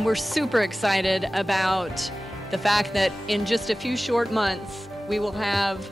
And we're super excited about the fact that in just a few short months, we will have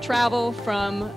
travel from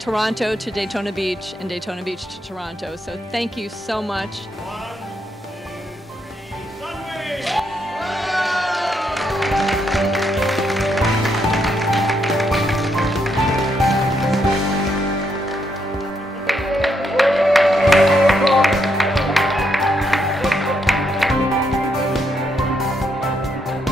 Toronto to Daytona Beach and Daytona Beach to Toronto. So thank you so much.